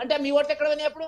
అంటే మీ ఓట్లు ఎక్కడ పోయినాయి అప్పుడు?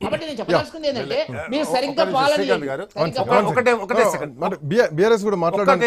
కాబట్టి నేను చెప్పదలుచుకుంది ఏంటంటే మీరు ఒక్క సరిగ్గా నిమిషం, పాలన శ్రీకాంత్ చేయండి. గారు. సరిగ్గా One పాలన- ఒకటే ఒకటే సెకండ్ మరి బిఆర్ఎస్ కూడా మాట్లాడండి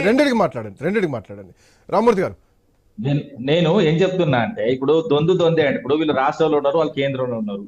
రెండింటికి మాట్లాడండి రెండింటికి మాట్లాడండి. రామూర్తి గారు. నేను ఏం చెప్తున్నా అంటే ఇప్పుడు దొందు దొందే అంటే ఇప్పుడు వీళ్ళు రాష్ట్రంలో ఉన్నారు వాళ్ళు కేంద్రంలో ఉన్నారు.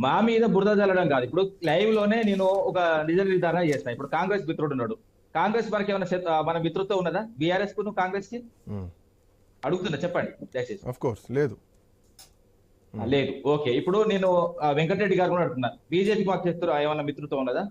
మా మీద బురద చల్లడం కాదు. ఇప్పుడు లైవ్లోనే నేను ఒక నిజ నిర్ధారణ చేస్తాను ఇప్పుడు కాంగ్రెస్ మిత్రుడు ఉన్నాడు. కాంగ్రెస్ మనకి ఏమైనా మన మిత్రుత్వం ఉన్నదా? బీఆర్ఎస్కు కాంగ్రెస్కి అడుగుతున్నా చెప్పండి దయచేసి. ఆఫ్ కోర్స్ లేదు. లేదు. ఓకే. ఇప్పుడు నేను వెంకటరెడ్డి గారు కూడా అడుగుతున్నా బీజేపీ మాకు చేస్తారు? ఏమైనా మిత్రుత్వం ఉన్నదా.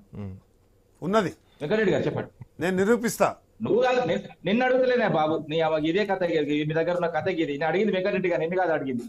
ఉన్నది. వెంకటరెడ్డి గారు చెప్పండి. నేను నిరూపిస్తా. నువ్వు కాదు, నేను- నిన్ను అడుగుతలేనే బాబు. నీ అవ- ఇదే కథ. మీ దగ్గర ఉన్న కథ ఇది నేను అడిగింది వెంకటరెడ్డి గారు నిన్ను కాదు అడిగింది.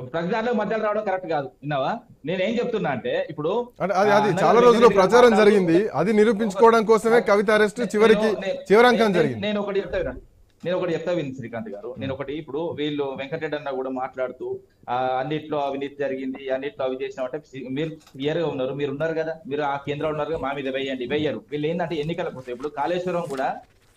ప్రజల్లో మధ్యలో రావడం కరెక్ట్ కాదు. విన్నావా? నేనేం చెప్తున్నా అంటే ఇప్పుడు అది చాలా రోజులు ప్రచారం జరిగింది. అది నిరూపించుకోవడం కోసమే కవిత అరెస్ట్ చివరికి చివరాంకం జరిగింది. నేను ఒకటి చెప్తా వినండి. నేను ఒకటి చెప్తా విని శ్రీకాంత్ గారు. నేను ఒకటి ఇప్పుడు వీళ్ళు వెంకటరెడ్డి అన్న కూడా మాట్లాడుతూ ఆ, అన్నిట్లో అవినీతి జరిగింది అన్నిట్లో అవి చేసినామంటే మీరు క్లియర్గా ఉన్నారు మీరు ఉన్నారు కదా మీరు ఆ కేంద్రంలో ఉన్నారు మా మీద వేయండి వేయరు. వీళ్ళు ఏంటంటే ఎన్నికల కోసం ఇప్పుడు కాళేశ్వరం కూడా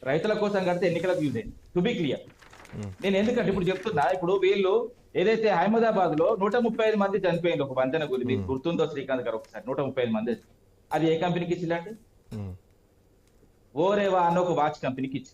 రైతుల కోసం కడితే ఎన్నికలకు యూజ్ అయింది టు బి క్లియర్ నేను ఎందుకంటే ఇప్పుడు చెప్తున్నా ఇప్పుడు వీళ్ళు ఏదైతే అహ్మదాబాద్లో నూట ముప్పై ఐదు మంది చనిపోయింది ఒక వంతెన గురి గుర్తుందో శ్రీకాంత్ గారు ఒకసారి నూట ముప్పై ఐదు మంది. అది ఏ కంపెనీకి ఉమ్. ఓరేవా అన్న ఒక వాచ్ కంపెనీకి ఇచ్చి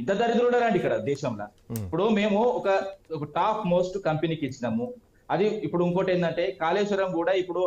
ఇంత దరిద్రుడు రండి ఇక్కడ దేశంలో. ఇప్పుడు మేము ఒక ఒక టాప్ మోస్ట్ కంపెనీకి ఇచ్చినాము. అది ఇప్పుడు ఇంకోటి ఏంటంటే కాళేశ్వరం కూడా ఇప్పుడు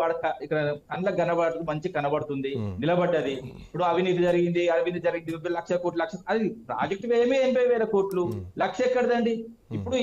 ఇక్కడ కళ్ళకు కనబడుతూ మంచి కనబడుతుంది నిలబడ్డది. ఇప్పుడు అవినీతి జరిగింది అవినీతి జరిగింది లక్ష కోట్లు లక్ష అది ప్రాజెక్ట్ వ్యయమే ఎనభై వేల కోట్లు. లక్ష ఎక్కడదండి? ఇప్పుడు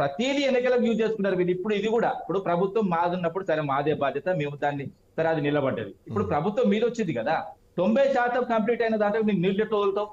ప్రతిదీ ఎన్నికలకు యూజ్ చేసుకున్నారు వీళ్ళు. ఇప్పుడు ఇది కూడా ఇప్పుడు ప్రభుత్వం మాదున్నప్పుడు సరే మాదే బాధ్యత మేము దాన్ని సరే అది నిలబడ్డది. ఇప్పుడు ప్రభుత్వం మీద వచ్చింది కదా. తొంభై శాతం కంప్లీట్ అయిన దాంట్లో నీళ్ళు ఎట్లా వదులుతావు?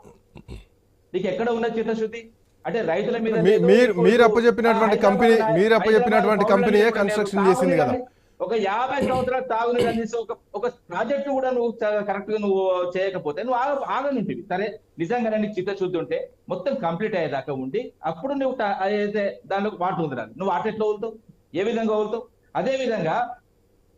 నీకు ఎక్కడ ఉన్న చిత్తశుద్ధి? అంటే రైతుల మీద మీరు- మీరు అప్పచెప్పినటువంటి కంపెనీ- మీరు అప్పచెప్పినటువంటి కంపెనీయే కన్స్ట్రక్షన్ చేసింది కదా. ఒక యాభై సంవత్సరాలు తాగునీరు అందిస్తే ఒక ఒక ప్రాజెక్టు కూడా నువ్వు కరెక్ట్గా నువ్వు చేయకపోతే నువ్వు ఆగ ఆగనుంటివి. సరే నిజంగానే నీకు చిత్తశుద్ధి ఉంటే మొత్తం కంప్లీట్ అయ్యేదాకా ఉండి అప్పుడు నువ్వు అయితే దానిలో వాటర్ ఉంది నువ్వు వాటర్ ఎట్లా వదులుతావు? ఏ విధంగా వదులుతావు? అదే విధంగా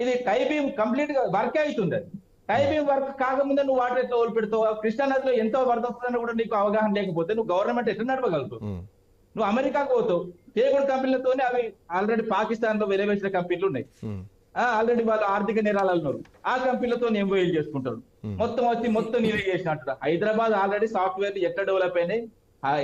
ఇది టైపింగ్ కంప్లీట్గా వర్క్ అవుతుంది అది. టైపింగ్ వర్క్ కాకముందే నువ్వు వాటర్ ఎట్లా వదిలిపెడతావు కృష్ణా నదిలో ఎంతో వరద వస్తుందని కూడా నీకు అవగాహన లేకపోతే నువ్వు గవర్నమెంట్ ఎట్లా నడపగలుగుతావు. నువ్వు అమెరికాకు పోతావు. టేబుల్ కంపెనీలతోనే అవి ఆల్రెడీ పాకిస్తాన్లో వెలువేసిన కంపెనీలు ఉన్నాయి. ఆల్రెడీ వాళ్ళు ఆర్థిక నేరాలు ఉన్నారు ఆ కంపెనీలతో ఎంఓఏలు చేసుకుంటారు. మొత్తం వచ్చి మొత్తం నీవే చేసినట్టు హైదరాబాద్ ఆల్రెడీ సాఫ్ట్వేర్ ఎట్లా డెవలప్ అయినాయి?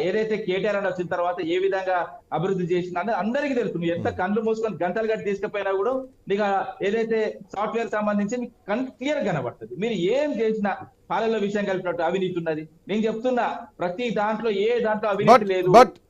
ఏదైతే కేటీఆర్ అని వచ్చిన తర్వాత ఏ విధంగా అభివృద్ధి చేసిన అనేది అందరికీ తెలుసు. నువ్వు ఎంత కళ్ళు మూసుకొని గంటలు గట్టి తీసుకుపోయినా కూడా నీకు ఏదైతే సాఫ్ట్వేర్ సంబంధించి మీకు క్లియర్ కనబడుతుంది. మీరు ఏం చేసినా పాలన విషయం కలిపినట్టు అవినీతి ఉన్నది. నేను చెప్తున్నా ప్రతి దాంట్లో ఏ దాంట్లో అవినీతి లేదు.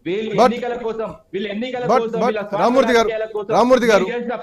వీళ్ళు ఎన్నికల కోసం వీళ్ళు ఎన్నికల కోసం రామూర్తి గారు, రామూర్తి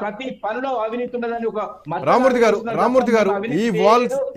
ప్రతి పనిలో అవినీతి ఉన్నదని ఒక రామూర్తి గారు రామూర్తి గారు ఈ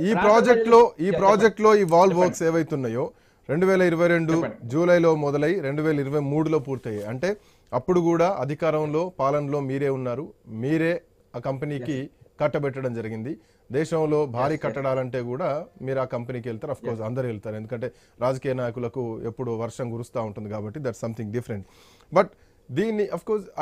ఈ ప్రాజెక్ట్లో ఈ ప్రాజెక్ట్లో ఈ వాల్. వర్క్స్ ఏవైతున్నాయో రెండు వేల ఇరవై రెండు. జూలైలో మొదలై రెండు వేల ఇరవై మూడులో పూర్తయ్యాయి. అంటే అప్పుడు కూడా అధికారంలో పాలనలో మీరే ఉన్నారు. మీరే ఆ కంపెనీకి కట్టబెట్టడం జరిగింది. దేశంలో భారీ కట్టడాలంటే కూడా మీరు ఆ కంపెనీకి వెళ్తారు. అఫ్ కోర్స్ అందరు వెళ్తారు. ఎందుకంటే రాజకీయ నాయకులకు ఎప్పుడు వర్షం కురుస్తూ ఉంటుంది కాబట్టి దట్ సంథింగ్ డిఫరెంట్. బట్ దీన్ని అఫ్ కోర్స్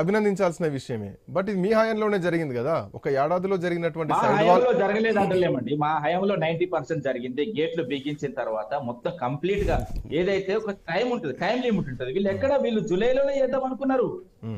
అభినందించాల్సిన విషయమే. బట్ ఇది మీ హయాంలోనే జరిగింది కదా. ఒక ఏడాదిలో జరిగినటువంటి మా సైడ్ వాల్ హయాంలో జరగలేదు అంటలేమండి మా హయాంలో నైన్టీ పర్సెంట్ జరిగింది. గేట్లు బిగించిన తర్వాత మొత్తం కంప్లీట్గా ఏదైతే ఒక టైం ఉంటుంది టైం లిమిట్ ఉంటుంది. వీళ్ళు ఎక్కడ? వీళ్ళు జూలైలోనే చేద్దాం అనుకున్నారు.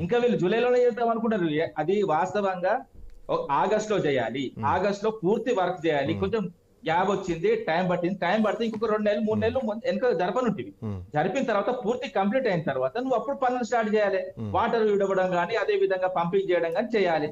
ఇంకా వీళ్ళు జూలైలోనే చేద్దాం అనుకున్నారు. అది వాస్తవంగా ఆగస్ట్లో చేయాలి. ఆగస్ట్లో పూర్తి వర్క్ చేయాలి. కొంచెం గ్యాప్ వచ్చింది టైం పట్టింది టైం పడితే ఇంకొక రెండు నెలలు మూడు నెలలు వెనక జరపనుంటివి. జరిపిన తర్వాత పూర్తి కంప్లీట్ అయిన తర్వాత నువ్వు అప్పుడు పనులు స్టార్ట్ చేయాలి. వాటర్ విడవడం కానీ అదే విధంగా పంపింగ్ చేయడం కానీ చేయాలి.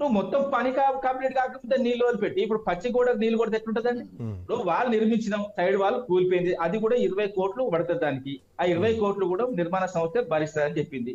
నువ్వు మొత్తం పని కంప్లీట్ కాకపోతే నీళ్ళు వదిలిపెట్టి ఇప్పుడు పచ్చి కూడా నీళ్ళు కొడితే ఎట్లుంటదండి? ఇప్పుడు వాళ్ళు నిర్మించిన సైడ్ వాళ్ళు కూలిపోయింది. అది కూడా ఇరవై కోట్లు పడుతుంది దానికి. ఆ ఇరవై కోట్లు కూడా నిర్మాణ సంస్థ భరిస్తారని చెప్పింది.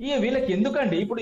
వీళ్ళకి ఎందుకండి? ఇప్పుడు.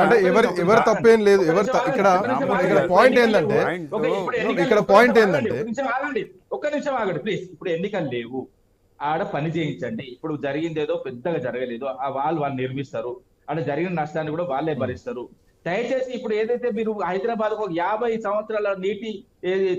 అంటే ఎవరి ఎవరి తప్పేం లేదు. ఎవరి ఇక్కడ ఇక్కడ. పాయింట్ ఏంటంటే ఇక్కడ నిమిషం ఏంటంటే- ఆగండి, ఒక్క నిమిషం ఆగండి ప్లీజ్ ఇప్పుడు ఎన్నికలు లేవు. ఆడ పని చేయించండి. ఇప్పుడు జరిగింది ఏదో పెద్దగా జరగలేదు. ఆ వాళ్ళు వాళ్ళు నిర్మిస్తారు. ఆడ జరిగిన నష్టాన్ని కూడా వాళ్ళే భరిస్తారు. దయచేసి ఇప్పుడు ఏదైతే మీరు హైదరాబాద్ ఒక యాభై సంవత్సరాల నీటి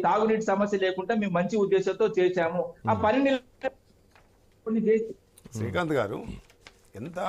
తాగునీటి సమస్య లేకుండా మేము మంచి ఉద్దేశంతో చేశాము. ఆ పనిని కొన్ని చేసి శ్రీకాంత్ గారు ఎంత.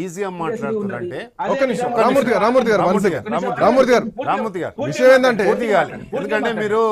ఈజీగా మాట్లాడుతున్నారంటే ఒక్క నిమిషం రామూర్తి గారు రామూర్తి గారు రామూర్తి గారు, రామూర్తి గారు రామూర్తి గారు. విషయం ఏంటంటే- పూర్తి కావాలి ఎందుకంటే. మీరు.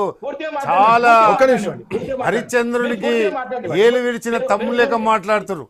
చాలా. పూర్తిగా మాట్లాడండి. హరిశ్చంద్రునికి. ఏలు విడిచిన తమ్ముడు లేక మాట్లాడుతారు.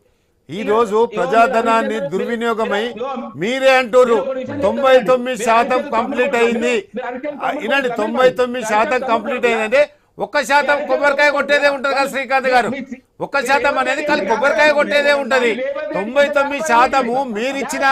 ఈ రోజు ప్రజాధనాన్ని దుర్వినియోగమై మీరే అంటారు తొంభై తొమ్మిది శాతం కంప్లీట్ అయింది. వినండి తొంభై తొమ్మిది శాతం కంప్లీట్ అయిందంటే ఒక్క శాతం కొబ్బరికాయ కొట్టేదే ఉంటది కదా శ్రీకాంత్ గారు. ఒక్క శాతం అనేది కానీ కొబ్బరికాయ కొట్టేదే ఉంటది. తొంభై తొమ్మిది శాతము మీరిచ్చిన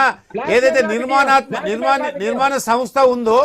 ఏదైతే నిర్మాణాత్మ నిర్మాణ నిర్మాణ సంస్థ ఉందో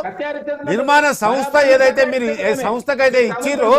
నిర్మాణ సంస్థ ఏదైతే మీరు ఏ సంస్థకైతే ఇచ్చిర్రో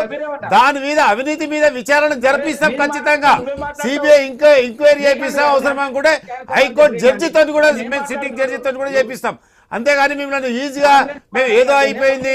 దాని మీద అవినీతి మీద విచారణ జరిపిస్తాం ఖచ్చితంగా. సిబిఐ ఇంకా ఎంక్వైరీ చేపిస్తాం అవసరం కూడా హైకోర్టు జడ్జితో కూడా మేము సిట్టింగ్ జడ్జితో కూడా చేపిస్తాం. అంతేగాని మిమ్మల్ని ఈజీగా మేము ఏదో అయిపోయింది.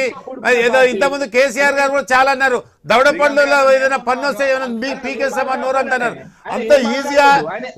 ఏదో ఇంతకుముందు కేసీఆర్ గారు కూడా చాలా అన్నారు. దవడ పండ్లలో ఏదైనా పన్ను వస్తే ఏమైనా మీ పీకేస్తామని నోరు అంటున్నారు. అంత ఈజీగా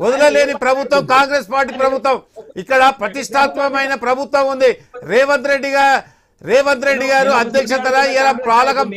వదలలేని ప్రభుత్వం కాంగ్రెస్ పార్టీ ప్రభుత్వం. ఇక్కడ ప్రతిష్టాత్మకమైన ప్రభుత్వం ఉంది. రేవంత్ రెడ్డిగా రేవంత్ రెడ్డి గారు అధ్యక్షతన ఇలా పాలకం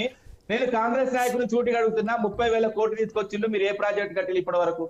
నేను కాంగ్రెస్ నాయకులు చూటిగా అడుగుతున్నా ముప్పై వేల కోట్లు తీసుకొచ్చిల్లు మీరు ఏ ప్రాజెక్ట్ కట్టిల్లు ఇప్పటి వరకు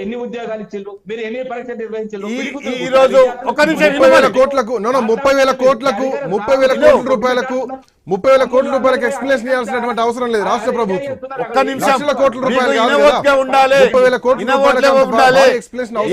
ఎన్ని ఉద్యోగాలు ఇచ్చిల్లు మీరు ఎన్ని పరీక్షలు నిర్వహించారు ఈ- రోజు ఒక నిమిషం ముప్పై వేల వినమని. కోట్లకు ముప్పై వేల కోట్లకు ముప్పై వేల కోట్ల రూపాయలకు ముప్పై వేల కోట్ల రూపాయలకు ఎక్స్ప్లెనేషన్ ఇవ్వాల్సినటువంటి అవసరం లేదు రాష్ట్ర ప్రభుత్వం ఒక్క నిమిషం లక్షల కోట్ల రూపాయలు. ఉండాలి ముప్పై వేల కోట్ల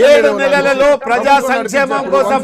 ఏడు. నెలలలో ప్రజా సంక్షేమం. కోసం.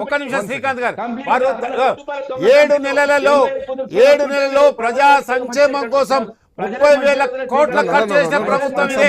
ఒక్క నిమిషం శ్రీకాంత్ గారు వారు ఏడు నెలలలో ఏడు నెలలలో ప్రజా సంక్షేమం కోసం ముప్పై వేల కోట్ల ఖర్చు చేసిన ప్రభుత్వం ఇదే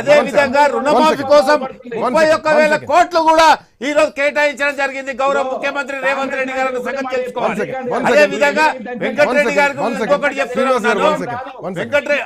అదే విధంగా. రుణమాఫీ. కోసం ముప్పై. ఒక్క వేల. కోట్లు కూడా ఈ రోజు కేటాయించడం జరిగింది గౌరవ ముఖ్యమంత్రి రేవంత్ రెడ్డి గారు సంగతి తెలుసుకోవాలి అదే. విధంగా వెంకటరెడ్డి గారి One గురించి second. ఇంకొకటి చెప్తున్నాను. వెంకటరెడ్డి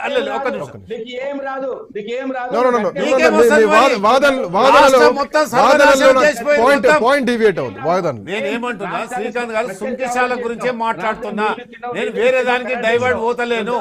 నిమిషం శ్రీకాంత్ గారు సుంకిశాల గురించే మాట్లాడుతున్నా నేను వేరే దానికి డైవర్ట్ పోతలేను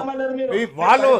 వాళ్ళు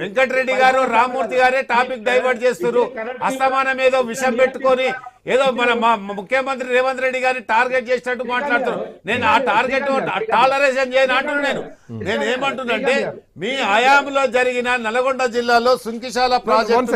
వెంకటరెడ్డి గారు రామ్మూర్తి గారే టాపిక్ డైవర్ట్ చేస్తున్నారు అస్తమానం ఏదో విషం పెట్టుకొని ఏదో మన మా ముఖ్యమంత్రి రేవంత్ రెడ్డి గారిని టార్గెట్ చేసినట్టు మాట్లాడుతున్నారు. నేను ఆ టార్గెట్ టాలరేషన్ చేయను అంటున్నాను నేను. నేను ఏమంటున్నంటే మీ హయాంలో జరిగిన నల్గొండ జిల్లాలో సుంకిశాల ప్రాజెక్టు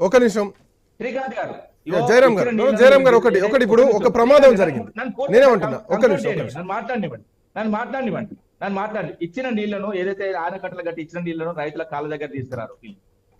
ఒక నిమిషం. శ్రీకాంత్ గారు యా, జయరామ్ గారు, జయరామ్ గారు ఒకటి- ఒకటి ఇప్పుడు ఒక ప్రమాదం జరిగింది. నేనేమంటున్నా, ఒక్క నిమిషం, మాట్లాడినివ్వండి. నన్ను మాట్లాడినివ్వండి. నన్ను మాట్లాడి ఇచ్చిన నీళ్ళను ఏదైతే ఆనకట్టలు కట్టి ఇచ్చిన నీళ్ళను రైతుల కాళ్ళ దగ్గర తీసుకురారు.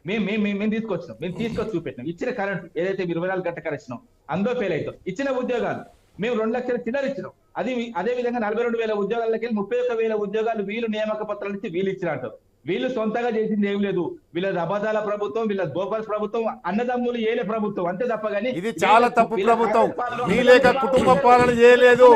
మేము మేము మేము తీసుకొచ్చినాం. మేము తీసుకొచ్చి చూపెట్టినాం. ఇచ్చిన కరెంట్ ఏదైతే ఇరవై నాలుగు గంట కరెంట్ ఇచ్చినాం అందులో ఫెయిల్ అవుతాం ఇచ్చిన ఉద్యోగాలు మేము రెండు లక్షల చిల్లర ఇచ్చినాం. అది అదే విధంగా నలభై రెండు వేల ఉద్యోగాలకి వెళ్ళి ముప్పై ఒక్క వేల ఉద్యోగాలు వీళ్ళు నియామక పత్రాలు ఇచ్చి వీళ్ళు ఇచ్చినట్టు వీళ్ళు సొంతగా చేసింది ఏం లేదు. వీళ్ళ అబద్ధాల ప్రభుత్వం వీళ్ళ గోపాల్ ప్రభుత్వం అన్నదమ్ములు ఏలే ప్రభుత్వం అంతే తప్ప కానీ ఇది చాలా తప్పు ప్రభుత్వం. మీ లేక కుటుంబ పాలన చేయలేదు.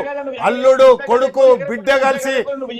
అల్లుడు కొడుకు బిడ్డ కలిసి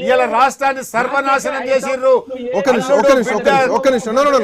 ఇలా రాష్ట్రాన్ని సర్వనాశనం చేసిర్రు. ఒక నిమిషం నిమిషం నిమిషం నిమిషం. నో నో నో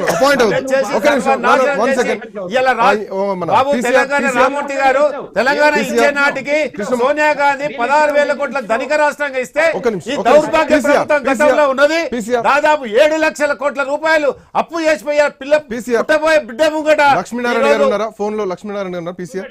బాబు తెలంగాణ రామూర్తి గారు తెలంగాణ ఇచ్చే నాటికి కృష్ణ- సోనియా గాంధీ పదహారు వేల కోట్ల ధనిక రాష్ట్రంగా ఇస్తే ఈ. దౌర్భాగ్య ప్రభుత్వం గతంలో ఉన్నది దాదాపు ఏడు లక్షల కోట్ల రూపాయలు అప్పు చేసిపోయారు పిల్ల పుట్టబోయే బిడ్డ ముంగట. లక్ష్మీనారాయణ గారు ఉన్నారా? ఫోన్లో Lakshminarayana garu PCR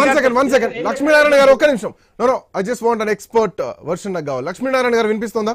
one second one second. Lakshminarayana garu ఒక్క నిమిషం. No no I just want an expert version నాకు కావాలి. లక్ష్మీనారాయణ గారు వినిపిస్తుందా?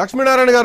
లక్ష్మీనారాయణ గారు